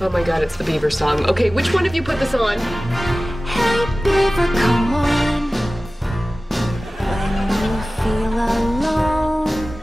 Oh my god, it's the Beaver song. Okay, which one of you put this on? Hey Beaver, come on. When you feel alone,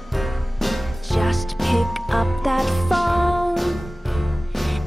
just pick up that phone,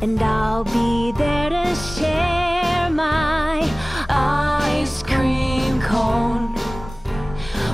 and I'll be there to share my ice cream cone.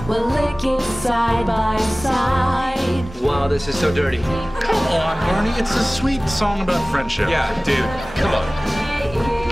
We'll lick side by side. Wow, this is so dirty. Come on, Barney. It's a sweet song about friendship. Yeah, dude, come on.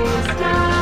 It's time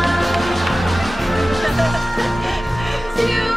to